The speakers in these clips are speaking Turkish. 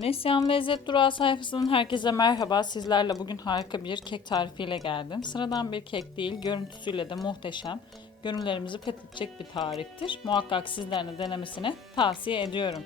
Neslihan Lezzet Durağı sayfasının herkese merhaba. Sizlerle bugün harika bir kek tarifiyle geldim. Sıradan bir kek değil, görüntüsüyle de muhteşem. Gönüllerimizi fethedecek bir tariftir. Muhakkak sizlerin de denemesini tavsiye ediyorum.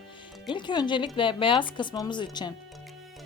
İlk öncelikle beyaz kısmımız için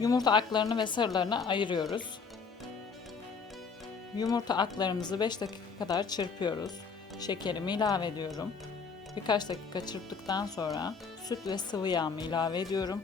yumurta aklarını ve sarılarını ayırıyoruz. Yumurta aklarımızı 5 dakika kadar çırpıyoruz. Şekerimi ilave ediyorum. Birkaç dakika çırptıktan sonra süt ve sıvı yağımı ilave ediyorum.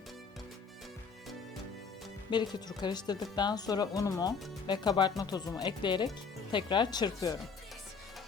1-2 tur karıştırdıktan sonra unumu ve kabartma tozumu ekleyerek tekrar çırpıyorum.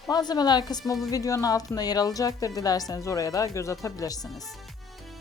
Malzemeler kısmı bu videonun altında yer alacaktır. Dilerseniz oraya da göz atabilirsiniz.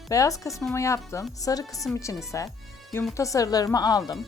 Beyaz kısmımı yaptım. Sarı kısım için ise yumurta sarılarımı aldım.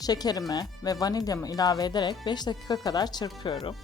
Şekerimi ve vanilyamı ilave ederek 5 dakika kadar çırpıyorum.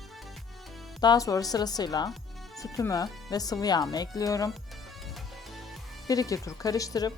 Daha sonra sırasıyla sütümü ve sıvı yağımı ekliyorum. 1-2 tur karıştırıp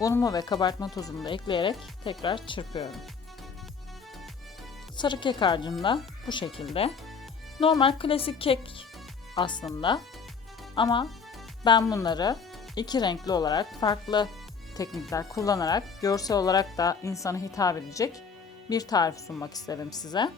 unumu ve kabartma tozumu da ekleyerek tekrar çırpıyorum. Sarı kek harcında bu şekilde. Normal klasik kek aslında ama ben bunları iki renkli olarak farklı teknikler kullanarak görsel olarak da insana hitap edecek bir tarif sunmak istedim size.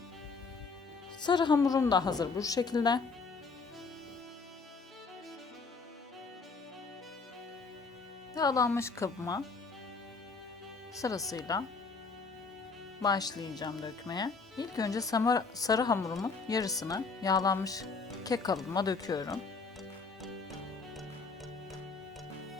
Sarı hamurum da hazır bu şekilde. Yağlanmış kabıma sırasıyla başlayacağım dökmeye. İlk önce sarı hamurumun yarısını yağlanmış kek kalıbıma döküyorum.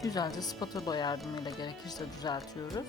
Güzelce spatula yardımıyla gerekirse düzeltiyoruz.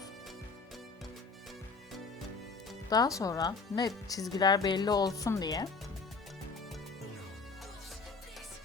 Daha sonra net çizgiler belli olsun diye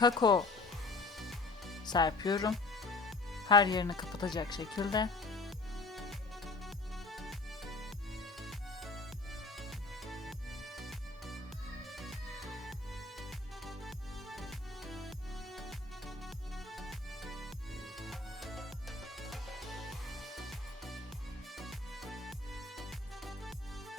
kakao serpiyorum. Her yerini kapatacak şekilde.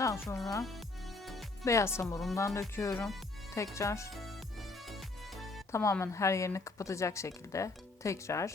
Daha sonra beyaz hamurumdan döküyorum. Tekrar tamamen her yerini kapatacak şekilde tekrar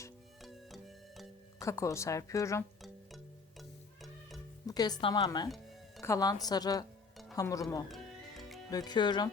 kakao serpiyorum. Bu kez tamamen kalan sarı hamurumu döküyorum.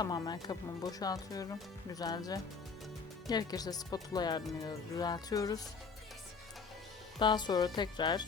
Tamamen kabımı boşaltıyorum güzelce. Gerekirse spatula yardımıyla düzeltiyoruz. Daha sonra tekrar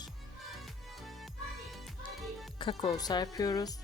kakao serpiyoruz.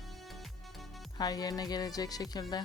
Her yerine gelecek şekilde.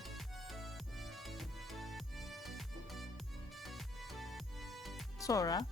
Sonra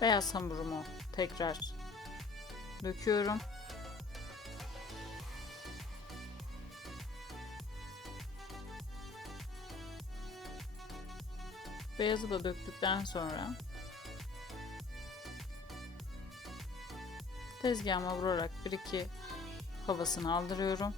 beyaz hamurumu tekrar döküyorum. Beyazı da döktükten sonra tezgahıma vurarak 1-2 havasını aldırıyorum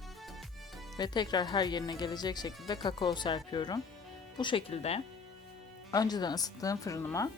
ve tekrar her yerine gelecek şekilde kakao serpiyorum. Bu şekilde önceden ısıttığım fırınıma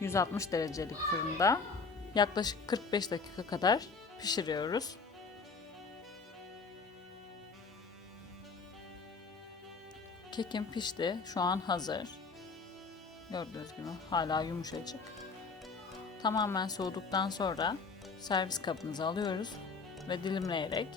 160 derecelik fırında yaklaşık 45 dakika kadar pişiriyoruz. Kekim pişti. Şu an hazır. Gördüğünüz gibi hala yumuşacık. Tamamen soğuduktan sonra servis kabımıza alıyoruz ve dilimleyerek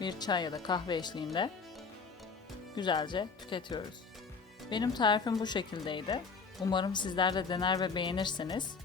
bir çay ya da kahve eşliğinde güzelce tüketiyoruz. Benim tarifim bu şekildeydi. Umarım sizler de dener ve beğenirsiniz.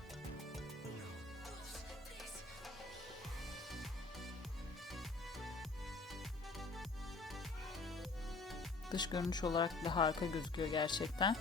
Dış görünüş olarak da harika gözüküyor gerçekten.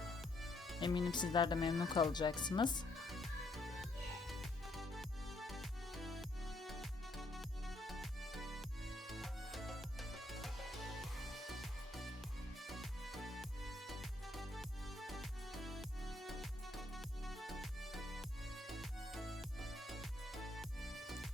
Eminim sizler de memnun kalacaksınız.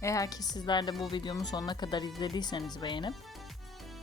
Eğer ki sizler de bu videomu sonuna kadar izlediyseniz beğenip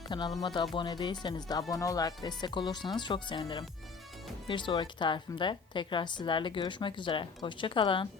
kanalıma da abone değilseniz de abone olarak destek olursanız çok sevinirim. Bir sonraki tarifimde tekrar sizlerle görüşmek üzere. Hoşçakalın.